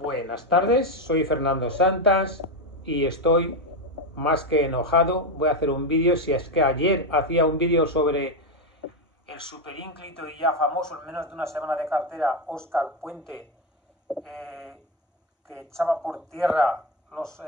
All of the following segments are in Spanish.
Buenas tardes, soy Fernando Santas y estoy más que enojado. Voy a hacer un vídeo, si es que ayer hacía un vídeo sobre el superínclito y ya famoso en menos de una semana de cartera, Oscar Puente, eh, que echaba por tierra los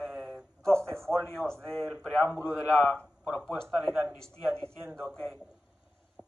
12 eh, folios del preámbulo de la propuesta de amnistía diciendo que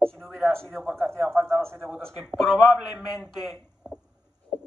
si no hubiera sido porque hacían falta los siete votos, que probablemente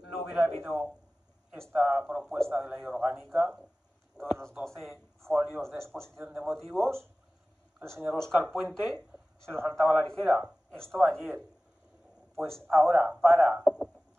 no hubiera habido esta propuesta de ley orgánica, todos los 12 folios de exposición de motivos, el señor Oscar Puente se lo saltaba a la ligera. Esto ayer. Pues ahora, para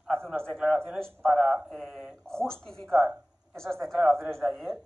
hacer unas declaraciones, para eh, justificar esas declaraciones de ayer,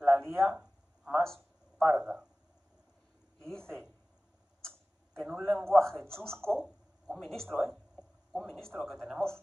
la lía más parda. Y dice que en un lenguaje chusco, un ministro, ¿eh? Un ministro que tenemos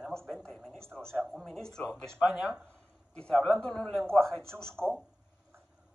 tenemos 20 ministros, o sea, un ministro de España dice, hablando en un lenguaje chusco,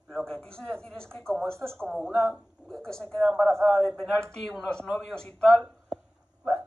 lo que quise decir es que como esto es como una que se queda embarazada de penalti, unos novios y tal,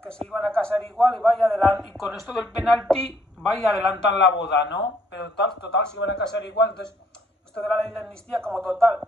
que se iban a casar igual y vaya adelante, y con esto del penalti vaya adelantan la boda, ¿no? Pero total, total, se iban a casar igual, entonces esto de la ley de amnistía como total,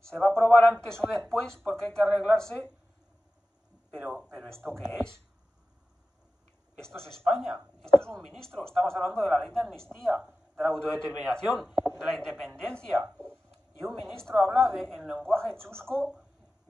se va a aprobar antes o después porque hay que arreglarse, pero, pero ¿esto qué es? Esto es España, esto es un ministro, estamos hablando de la ley de amnistía, de la autodeterminación, de la independencia. Y un ministro habla de, en lenguaje chusco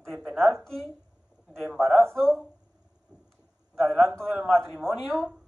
de penalti, de embarazo, de adelanto del matrimonio,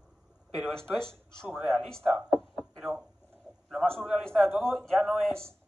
pero esto es surrealista. Pero lo más surrealista de todo ya no es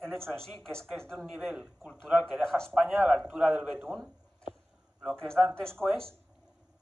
el hecho en sí, que es que es de un nivel cultural que deja a España a la altura del betún. Lo que es dantesco es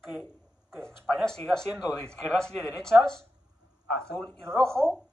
que que España siga siendo de izquierdas y de derechas, azul y rojo,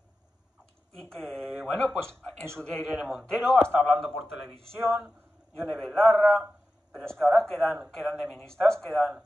y que, bueno, pues en su día Irene Montero, hasta hablando por televisión, Yone Belarra, pero es que ahora quedan, quedan de ministras, quedan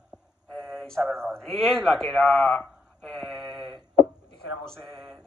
eh, Isabel Rodríguez, la que era, eh, dijéramos, eh,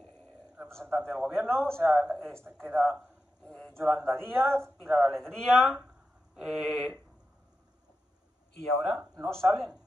representante del gobierno, o sea, este, queda Yolanda Díaz, Pilar Alegría, y ahora no salen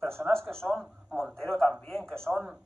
personas que son, Montero también, que son,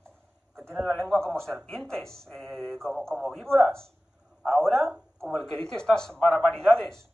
que tienen la lengua como serpientes, eh, como, como víboras. Ahora, como el que dice estas barbaridades,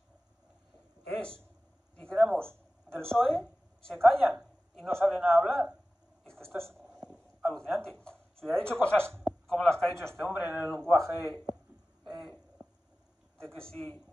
es, dijéramos, del PSOE, se callan y no salen a hablar. Es que esto es alucinante. Si hubiera dicho cosas como las que ha dicho este hombre en el lenguaje eh, de que si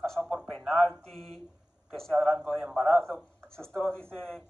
casado por penalti, que se adelantó de embarazo, si esto lo dice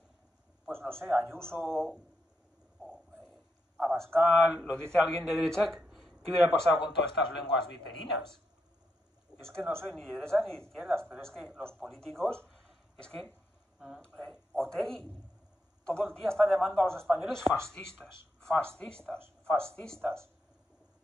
pues no sé, Ayuso, eh, Abascal, lo dice alguien de derecha, ¿qué hubiera pasado con todas estas lenguas viperinas? es que no soy ni de derecha ni de izquierdas, pero es que los políticos, es que mm, eh, Otegi todo el día está llamando a los españoles fascistas, fascistas, fascistas,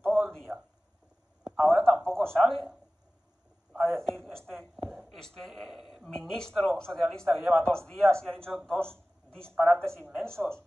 todo el día. Ahora tampoco sale a decir este, este eh, ministro socialista que lleva dos días y ha dicho dos disparates inmensos.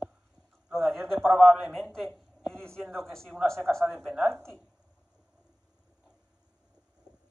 Lo de ayer de probablemente y diciendo que si una se casa de penalti.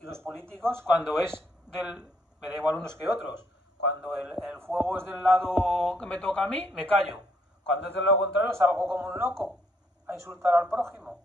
Y los políticos, cuando es del... me da igual unos que otros. Cuando el, el fuego es del lado que me toca a mí, me callo. Cuando es del lado contrario, salgo como un loco a insultar al prójimo.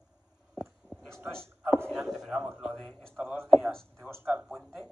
Esto es alucinante, pero vamos, lo de estos dos días de Óscar Puente,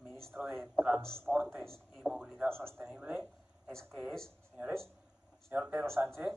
ministro de Transportes y Movilidad Sostenible, es que es señores, señor Pedro Sánchez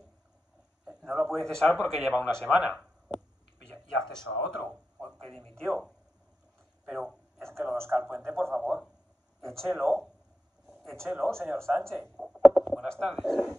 eh, no lo puede cesar porque lleva una semana y, y acceso a otro, que dimitió. Pero es que lo de Oscar Puente, por favor, échelo, échelo, señor Sánchez. Buenas tardes.